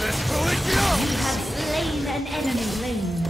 You have slain an enemy lane.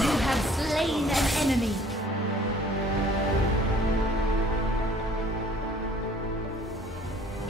You have slain an enemy.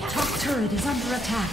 Top turret is under attack.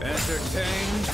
Entertained?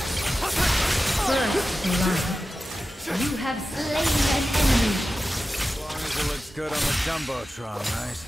First blood. You have slain an enemy. It looks good on the Jumbotron, right?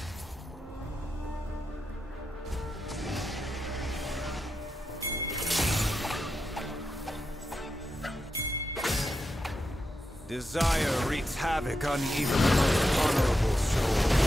Desire wreaks havoc on even the most honorable soul.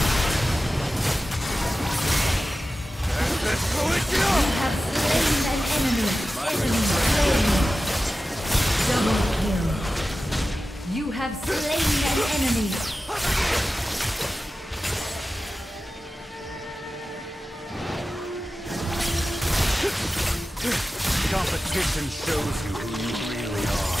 Competition shows you who you really are.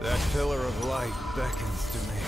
That pillar of light beckons to me.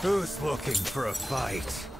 Who's looking for a fight?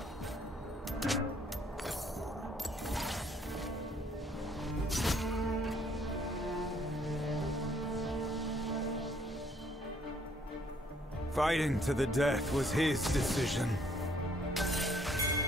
Fighting to the death was his decision.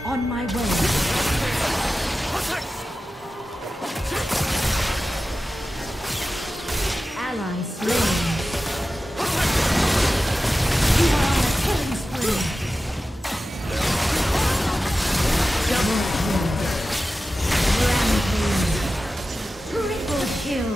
On my way. Ally slain. You are on a killing spree. Double kill. Triple kill.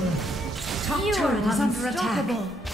Top You turret are is under attack.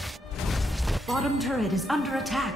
Bottom turret is under attack.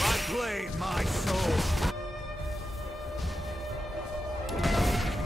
My blade, my soul.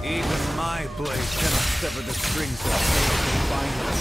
Even my blade cannot sever the strings that bind us.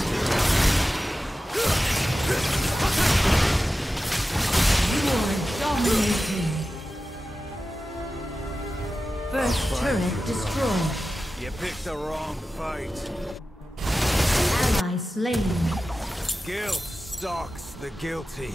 You are dominating. First turret destroyed. You picked the wrong fight. Ally slain. Guilt stalks the guilty.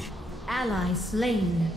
Ally slain.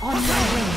On my way.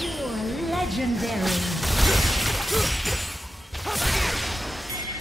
You are legendary.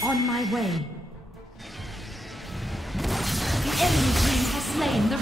On my way. Slain the.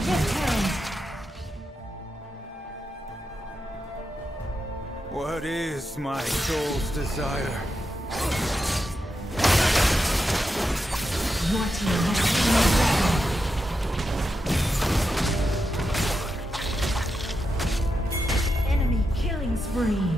What is my soul's desire? Your team has slain the dragon. Enemy killing spree.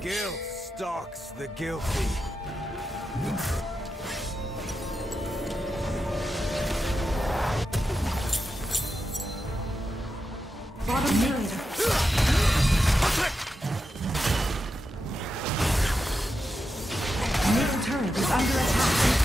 Guilt stalks the guilty. Middle is under attack.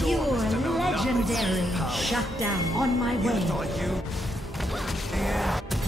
The legendary. Shut down. On my way.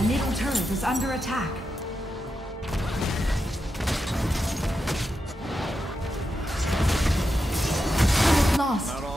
Middle turret is under attack. Lost.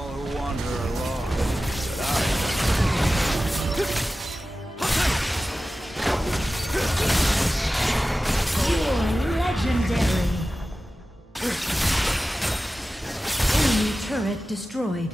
Destroyed.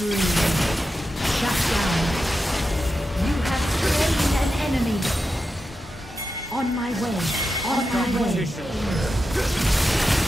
Spree. Shut down. You have slain an enemy. On my way. On my way. You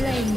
slain.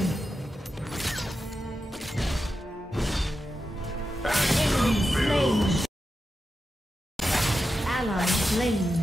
Enemy slain. Ally slain.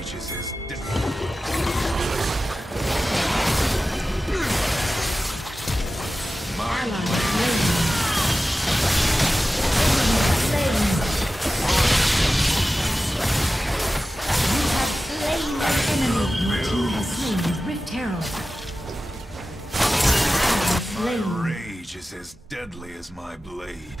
As deadly as my blade.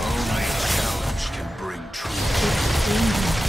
Only challenge can bring truth. Danger.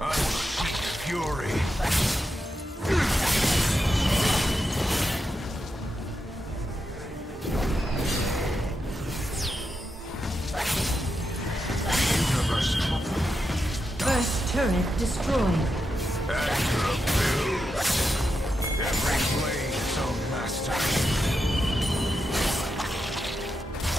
Unleash fury.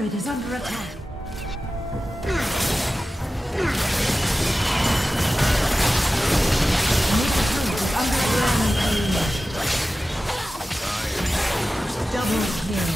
Turret is under attack. Middle turret is under rampage. Double kill.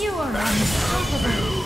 You are unstoppable.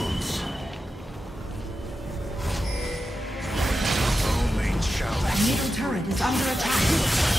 Middle turret is under attack.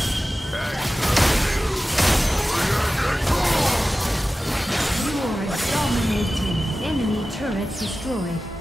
Enemy turret destroyed.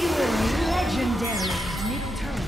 You are legendary.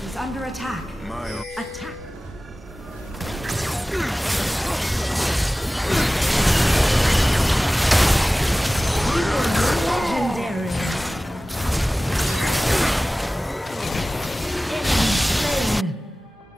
Is under attack. My Attack. Legendary.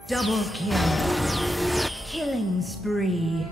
Double kill. Killing spree.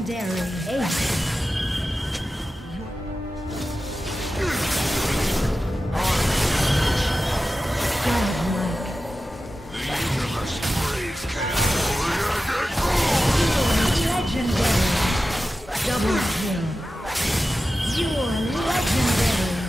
Legendary. Ace. Double kill. You are legendary.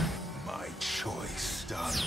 My choice done.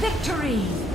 Victory.